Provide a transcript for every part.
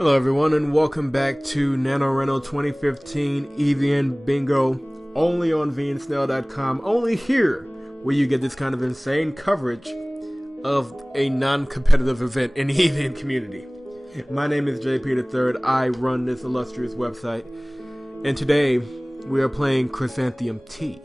Hello, everyone, and welcome back to NaNoRenO 2015 EVN Bingo, only on VNsNow.com, only here where you get this kind of insane coverage of a non competitive event in the EVN community. My name is JP III. I run this illustrious website, and today we are playing Chrysanthemum Tea.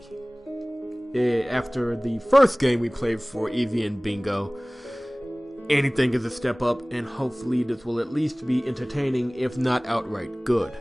Eh, After the first game we played for EVN Bingo, anything is a step up, and hopefully this will at least be entertaining, if not outright good.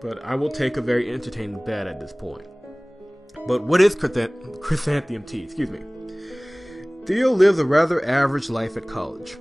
But I will take a very entertaining bet at this point. But what is chrysanth- chrysanthemum tea? Excuse me. Theo lives a rather average life at college.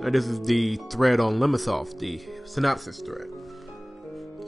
Now, this is the thread on Lemmasoft, the synopsis thread.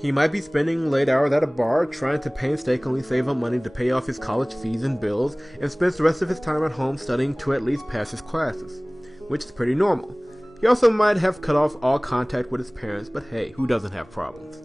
He might be spending late hours at a bar trying to painstakingly save up money to pay off his college fees and bills, and spends the rest of his time at home studying to at least pass his classes which is pretty normal. He also might have cut off all contact with his parents, but hey, who doesn't have problems?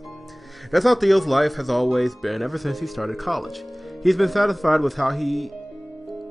That's how Theo's life has always been ever since he started college. He's been satisfied with how he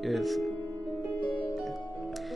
is.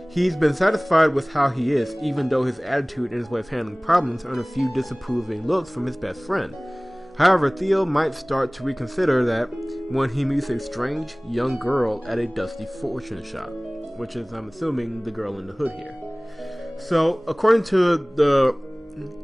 He's been satisfied with how he is, even though his attitude and his way of handling problems earn a few disapproving looks from his best friend. However, Theo might start to reconsider that when he meets a strange young girl at a dusty fortune shop which is, I'm assuming, the girl in the hood here. So, according to the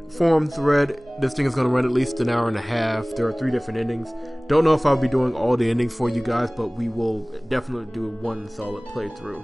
forum thread, this thing is going to run at least an hour and a half. There are three different endings. Don't know if I'll be doing all the endings for you guys, but we will definitely do one solid playthrough.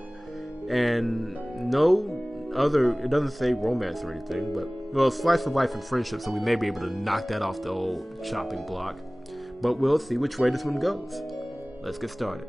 And no other, it doesn't say romance or anything, but, well, slice of life and friendship, so we may be able to knock that off the old chopping block. But we'll see which way this one goes. Let's get started.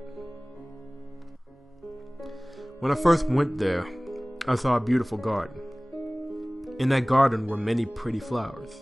When I first went there, I saw a beautiful garden. In that garden were many pretty flowers.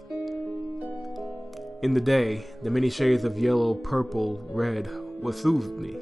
In the day, the many shades of yellow, purple, red would soothe me.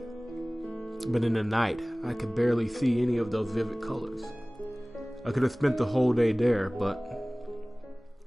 But in the night, I could barely see any of those vivid colors. I could have spent the whole day there, but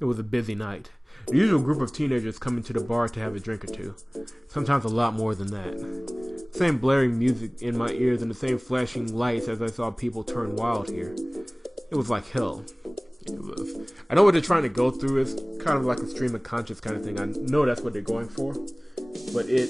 it was a busy night. The usual group of teenagers coming to the bar to have a drink or two, sometimes a lot more than that same blaring music in my ears and the same flashing lights as I saw people turn wild here. It was like hell. It was. I know what they're trying to go through is kind of like a stream of conscious kind of thing. I know that's what they're going for, but it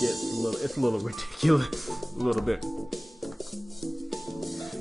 gets a little. It's a little ridiculous, a little bit.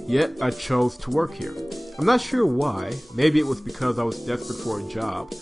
Yet I chose to work here. I'm not sure why. Maybe it was because I was desperate for a job.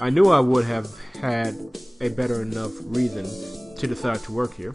I knew I would have had a better enough reason to decide to work here.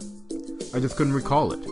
I just couldn't recall it.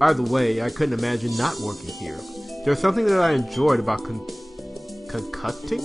Either way, I couldn't imagine not working here. There's something that I enjoyed about con- concocting?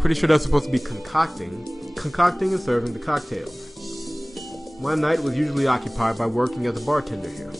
Pretty sure that's supposed to be concocting. Concocting and serving the cocktails. My night was usually occupied by working as a bartender here.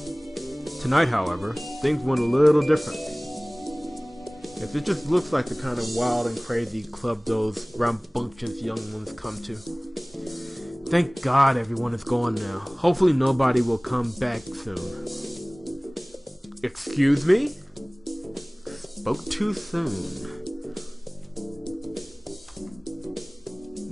Tonight, however, things went a little different. If it just looks like the kind of wild and crazy club those rambunctious young ones come to. Thank God everyone is gone now. Hopefully nobody will come back soon. Excuse me? Spoke too soon.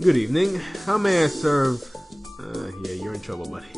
Good evening. How may I serve? Uh, yeah, you're in trouble, buddy.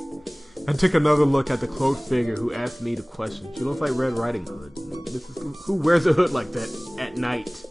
I took another look at the cloaked figure who asked me the question. She looks like Red Riding Hood. This is who wears a hood like that at night?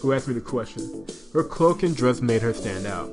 Who asked me the question? Her cloak and dress made her stand out.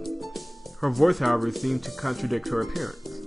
Her voice, however, seemed to contradict her appearance.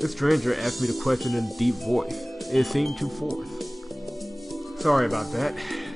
The stranger asked me the question in a deep voice. It seemed too forced. Sorry about that.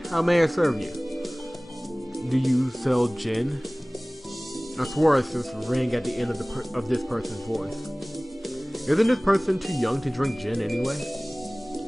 How may I serve you? Do you sell gin? I swore a ring at the end of, the of this person's voice. Isn't this person too young to drink gin anyway?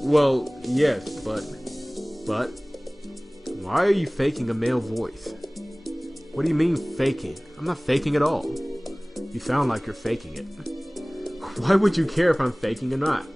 Well, yes, but... But... Why are you faking a male voice? What do you mean faking? I'm not faking at all. You sound like you're faking it. Why would you care if I'm faking or not?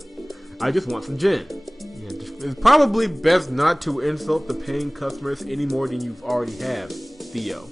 I just want some gin. Yeah, it's probably best not to insult the paying customers any more than you've already have, Theo.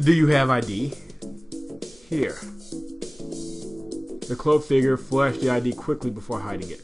Do you have ID? Here. The cloak figure flashed the ID quickly before hiding it.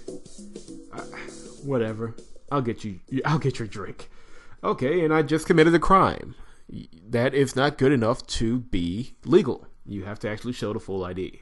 Whatever. I'll get you. I'll get your drink. Okay, and I just committed a crime. That is not good enough to be legal. You have to actually show the full ID.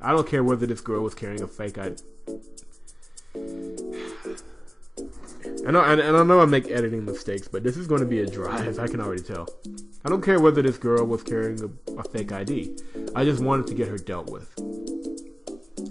I don't care whether this girl was carrying a fake ID. I know, and, and I know I make editing mistakes, but this is going to be a drive. I can already tell. I don't care whether this girl was carrying a, a fake ID. I just wanted to get her dealt with.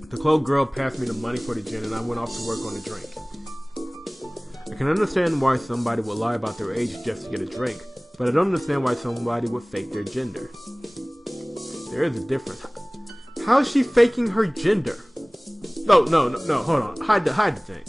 The cloaked girl passed me the money for the gin, and I went off to work on a drink. I can understand why somebody would lie about their age just to get a drink, but I don't understand why somebody would fake their gender. There is a difference. How is she faking her gender? No, no, no, no. Hold on. Hide the hide the thing.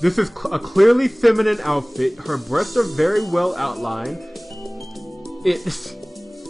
This is a clearly feminine outfit. Her breasts are very well outlined. It's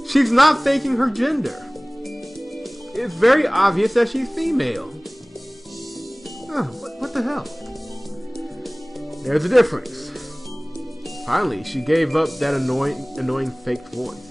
she's not faking her gender. It's very obvious that she's female. Oh, what, what the hell? There's a difference. Finally, she gave up that annoying, annoying fake voice.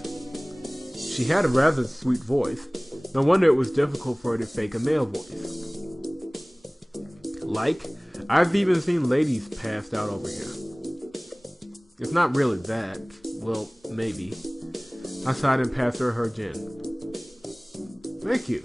She had a rather sweet voice. No wonder it was difficult for her to fake a male voice. Like, I've even seen ladies passed out over here. It's not really that. Well, maybe. I sighed and passed her her gin. Thank you.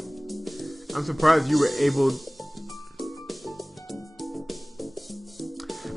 I'm surprised you were able.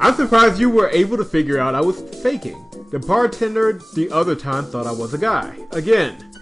I'm surprised you were able to figure out I was faking. The bartender the other time thought I was a guy. Again,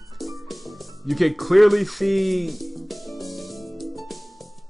you can clearly see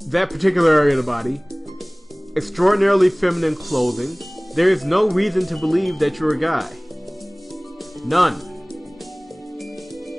that particular area of the body. Extraordinarily feminine clothing. There is no reason to believe that you're a guy. None.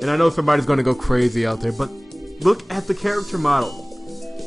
And I know somebody's going to go crazy out there, but look at the character model.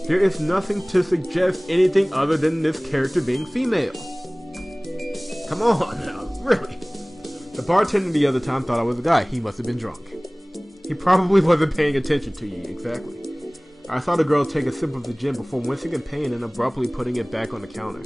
There is nothing to suggest anything other than this character being female. Come on now, really. The bartender the other time thought I was a guy. He must have been drunk. He probably wasn't paying attention to you, exactly. I saw the girl take a sip of the gin before wincing in pain and abruptly putting it back on the counter.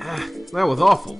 Ah, that was awful.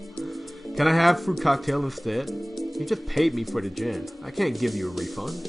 Can I have fruit cocktail instead? You just paid me for the gin. I can't give you a refund.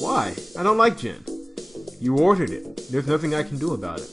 Why? I don't like gin. You ordered it. There's nothing I can do about it.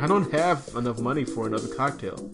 I don't have enough money for another cocktail.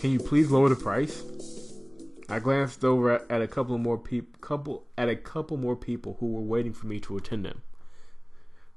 Can you please lower the price? I glanced over at a couple more peop- couple at a couple more people who were waiting for me to attend them.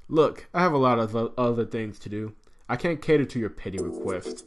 Look, I have a lot of other things to do. I can't cater to your petty request.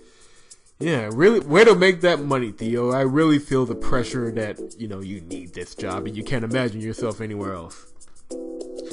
Yeah, really, way to make that money, Theo. I really feel the pressure that, you know, you need this job and you can't imagine yourself anywhere else.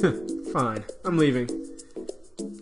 Fine, I'm leaving.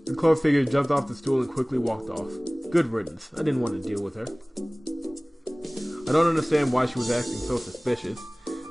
The cloaked figure jumped off the stool and quickly walked off. Good riddance. I didn't want to deal with her. I don't understand why she was acting so suspicious.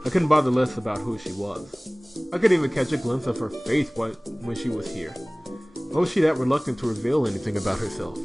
I couldn't bother less about who she was. I couldn't even catch a glimpse of her face when she was here. Why was she that reluctant to reveal anything about herself?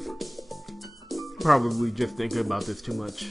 Probably just thinking about this too much.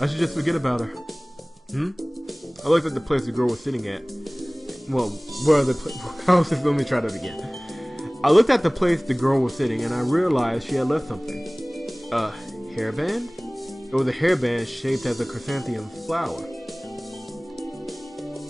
I should just forget about her. Hmm? I looked at the place the girl was sitting at. Well, where the house. Let me try that again. I looked at the place the girl was sitting, and I realized she had left something. A hairband? It was a hairband shaped as a chrysanthemum flower.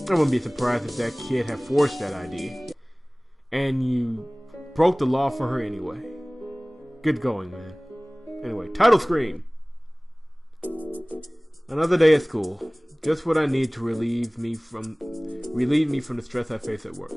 I wouldn't be surprised if that kid had forged that ID. And you broke the law for her anyway. Good going, man. Anyway, title screen. Another day at school. Just what I need to relieve me from relieve me from the stress I face at work.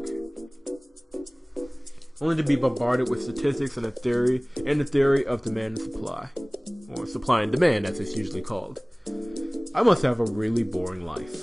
Only to be bombarded with statistics and a theory and the theory of demand and supply or supply and demand as it's usually called. I must have a really boring life.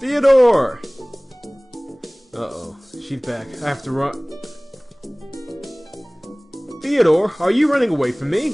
Theodore! Uh oh, she's back. I have to run. Theodore, are you running away from me?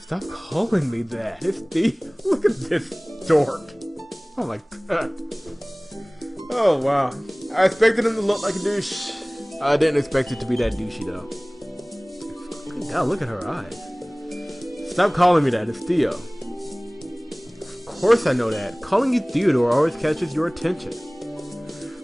Stop calling me that. It's the. Look at this dork. Oh my god. Oh wow. I expected him to look like a douche. I didn't expect it to be that douchey though. God, look at her eyes. Stop calling me that, it's Theo. Of course I know that. Calling you Theodore always catches your attention.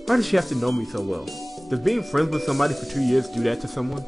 Why does she have to know me so well? Does being friends with somebody for two years do that to someone?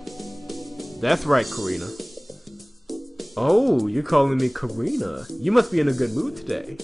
That's right, Karina. Oh, you're calling me Karina. You must be in a good mood today.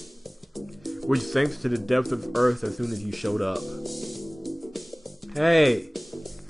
Which sank to the depths of earth as soon as you showed up. Hey,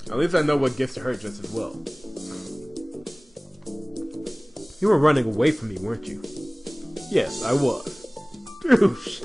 at least I know what gets to her just as well. You were running away from me, weren't you? Yes, I was. Douche.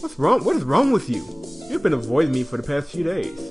What's wrong? What is wrong with you? You've been avoiding me for the past few days.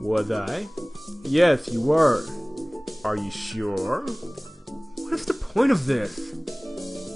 Was I? Yes, you were. Are you sure? What is the point of this?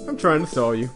I'm trying to stall you.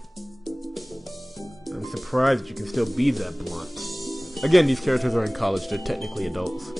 I'm surprised you can still be that blunt. Again, these characters are in college, they're technically adults.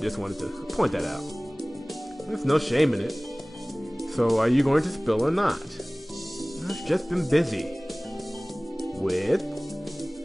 Just wanted to point that out. There's no shame in it. So, are you going to spill or not? I've just been busy. With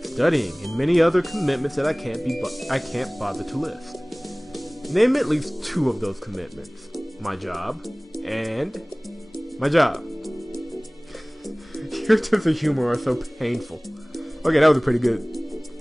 studying and many other commitments that I can't be I can't bother to list. Name at least two of those commitments. My job and my job. Your sense of humor are so painful. Okay, that was a pretty good.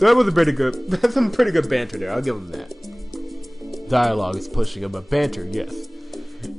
That was a pretty good. That's some pretty good banter there. I'll give him that. Dialogue is pushing him, but banter, yes.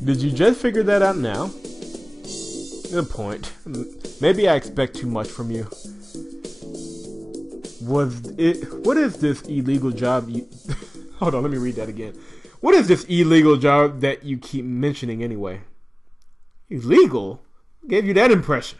Did you just figure that out now? Good point. Maybe I expect too much from you. Was it? What is this illegal job you? Hold on, let me read that again. What is this illegal job that you keep mentioning anyway? Illegal? Gave you that impression.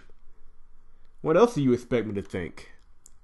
What else do you expect me to think?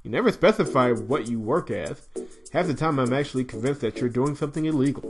You never specify what you work as. Half the time I'm actually convinced that you're doing something illegal.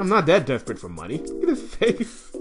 I'm not that desperate for money. Look at his face.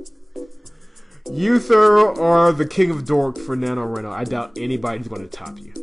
You, sir, are the king of dork for NaNoRenO. I doubt anybody's going to top you.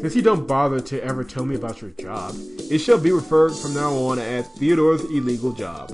Since you don't bother to ever tell me about your job, it shall be referred from now on as Theodore's illegal job.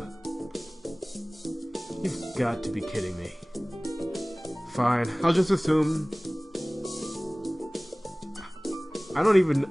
You've got to be kidding me. Fine, I'll just assume. I don't even.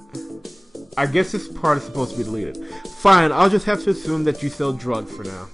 I guess this part is supposed to be deleted. Fine, I'll just have to assume that you sell drugs for now.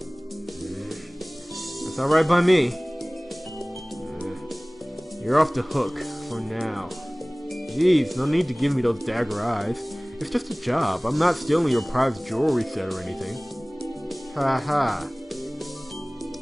That's alright by me. You're off the hook for now. Jeez, no need to give me those dagger eyes. It's just a job. I'm not stealing your prized jewelry set or anything. Ha ha.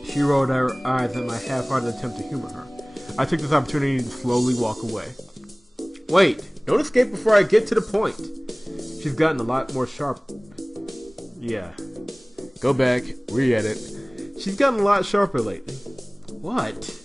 She rolled her eyes at my half-hearted attempt to humor her. I took this opportunity to slowly walk away. Wait, don't escape before I get to the point. She's gotten a lot more sharp. Yeah. Go back, re-edit. She's gotten a lot sharper lately. What?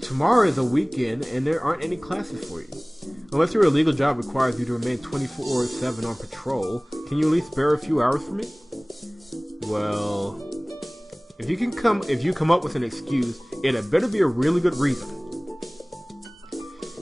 Tomorrow is a weekend and there aren't any classes for you. Unless your illegal job requires you to remain 24-7 on patrol, can you at least spare a few hours for me? Well, if you can come if you come up with an excuse, it had better be a really good reason.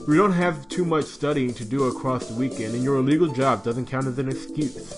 We don't have too much studying to do across the weekend, and your illegal job doesn't count as an excuse.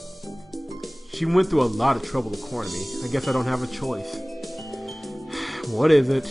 She went through a lot of trouble to corner me. I guess I don't have a choice. what is it?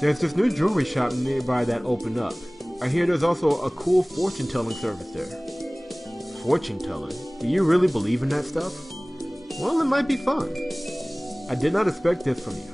There's this new jewelry shop nearby that opened up. I hear there's also a cool fortune telling service there. Fortune telling? Do you really believe in that stuff? Well, it might be fun. I did not expect this from you.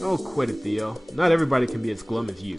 Oh, quit it, Theo. Not everybody can be as glum as you.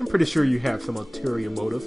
I'm pretty sure you have some ulterior motive.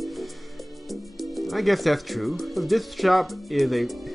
I guess that's true. If this shop is a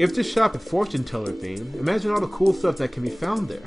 if this shop is fortune teller themed, imagine all the cool stuff that can be found there.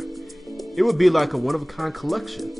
It would be like a one of a kind collection.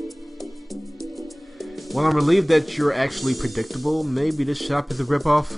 Well, I'm relieved that you're actually predictable. Maybe this shop is a ripoff.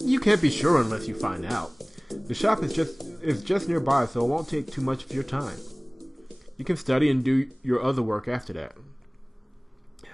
You can't be sure unless you find out. The shop is just is just nearby, so it won't take too much of your time. You can study and do your other work after that.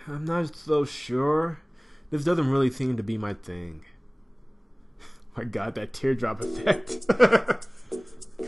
I'm not so sure. This doesn't really seem to be my thing. My god, that teardrop effect.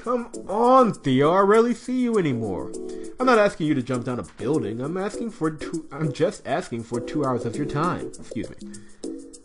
Come on, Theo. I rarely see you anymore. I'm not asking you to jump down a building. I'm asking for two. I'm just asking for two hours of your time. Excuse me.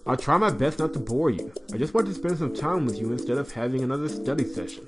I'll try my best not to bore you. I just want to spend some time with you instead of having another study session.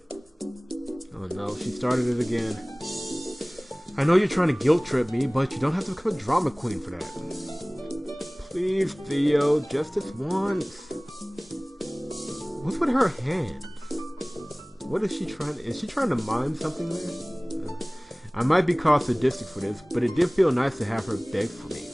Oh no, she started it again. I know you're trying to guilt trip me, but you don't have to become a drama queen for that. Please, Theo, just this once. What's with her hands? What is she trying to, is she trying to mime something there? I might be called sadistic for this, but it did feel nice to have her beg for me.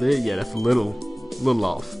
Yeah, that's a little, little off.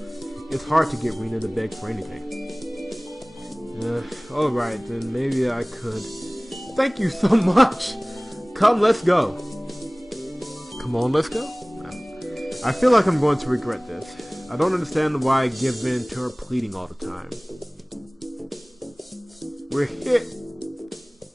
It's hard to get Rena to beg for anything. Uh, Alright, then maybe I could. Thank you so much! Come, let's go. Come on, let's go? I feel like I'm going to regret this. I don't understand why I give in to her pleading all the time. We're hit.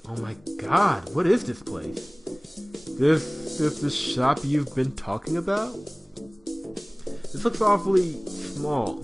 Oh my god, what is this place? This is the shop you've been talking about? This looks awfully small.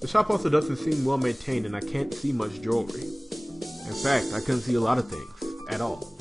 The shop also doesn't seem well maintained and I can't see much jewelry. In fact, I couldn't see a lot of things at all.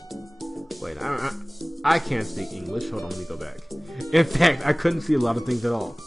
Wait, I, I, I can't speak English. Hold on, let me go back. In fact, I couldn't see a lot of things at all.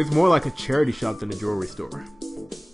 It's more like a charity shop than a jewelry store.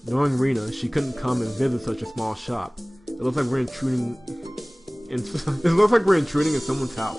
Knowing Rena, she couldn't come and visit such a small shop. It looks like we're intruding. In, it looks like we're intruding in someone's house.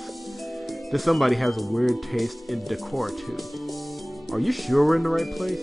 This somebody has a weird taste in decor too. Are you sure we're in the right place?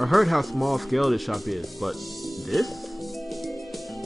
I heard how small scale this shop is, but this?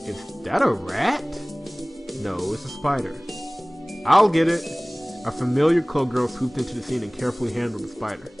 Is that a rat? No, it's a spider. I'll get it. A familiar cloak girl swooped into the scene and carefully handled the spider.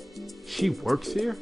She works here?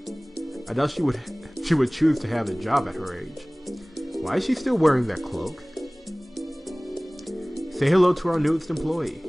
I doubt she would she would choose to have a job at her age. Why is she still wearing that cloak? Say hello to our newest employee.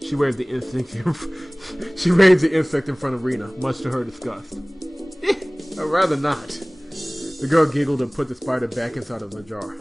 She waves the insect. she waves the insect in front of Rena, much to her disgust. I'd rather not. The girl giggled and put the spider back inside of the jar.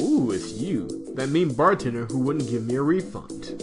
Ooh, it's you. That mean bartender who wouldn't give me a refund.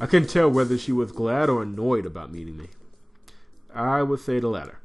I couldn't tell whether she was glad or annoyed about meeting me. I would say the latter.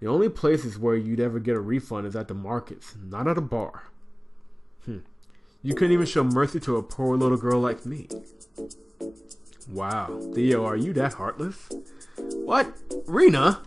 The only places where you'd ever get a refund is at the markets, not at a bar. Hmm. You couldn't even show mercy to a poor little girl like me. Wow, Theo, are you that heartless? What? Rena?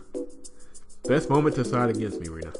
Best moment to side against me, Rena.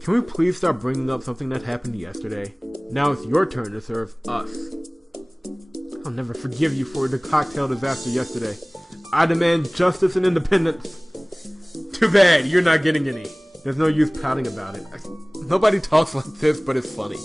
Can we please stop bringing up something that happened yesterday? Now it's your turn to serve us. I'll never forgive you for the cocktail disaster yesterday. I demand justice and independence. Too bad, you're not getting any. There's no use pouting about it. Nobody talks like this, but it's funny.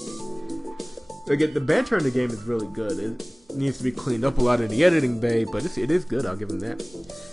Again, the banter in the game is really good. It needs to be cleaned up a lot in the editing bay, but it's, it is good, I'll give him that.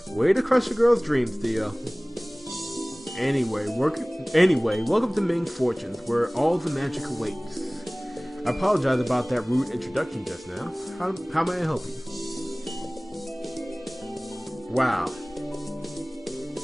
Way to crush a girl's dreams, Theo. Anyway, work, anyway, welcome to Ming Fortunes, where all the magic awaits. I apologize about that rude introduction just now. How, how may I help you? Wow,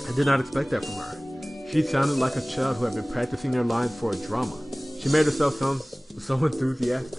I did not expect that from her. She sounded like a child who had been practicing their lines for a drama. She made herself sound so enthusiastic.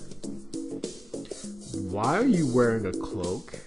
Why are you wearing a cloak?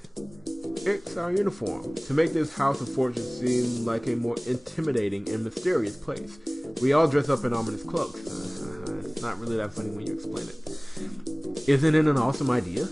It's our uniform, to make this House of Fortune seem like a more intimidating and mysterious place. We all dress up in ominous cloaks. Uh, it's not really that funny when you explain it. Isn't it an awesome idea?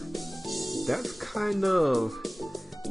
That's kind of...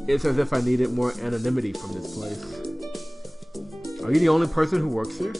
It's as if I needed more anonymity from this place. Are you the only person who works here?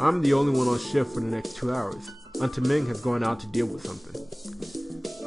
I'm the only one on shift for the next two hours. Auntie Ming has gone out to deal with something.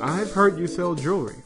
I've heard you sell jewelry.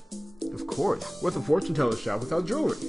Of course. What's a fortune teller shop without jewelry?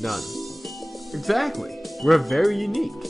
None. Exactly. We're very unique.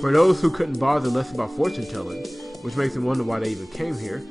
For those who couldn't bother less about fortune telling, which makes them wonder why they even came here,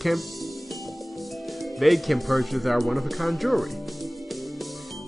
can they can purchase our one-of-a-kind jewelry.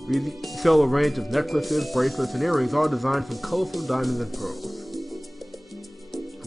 We sell a range of necklaces, bracelets, and earrings, all designed from colorful diamonds and pearls.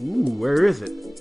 Ooh, where is it?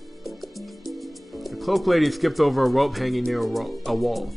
The cloak lady skipped over a rope hanging near a, wall.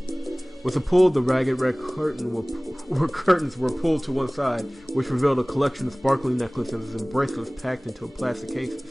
With a pull, the ragged red curtain were, were curtains were pulled to one side, which revealed a collection of sparkling necklaces and bracelets packed into plastic cases.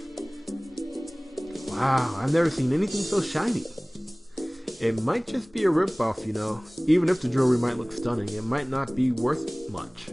Wow, I've never seen anything so shiny. It might just be a ripoff, you know. Even if the jewelry might look stunning, it might not be worth much.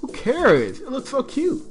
Who cares? It looks so cute.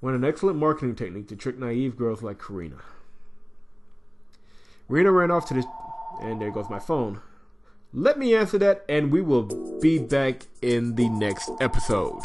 What an excellent marketing technique to trick naive girls like Karina. Rena ran off to the. And there goes my phone. Let me answer that, and we will be back in the next episode.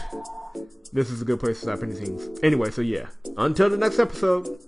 This is a good place to stop anything. Anyway, so yeah. Until the next episode.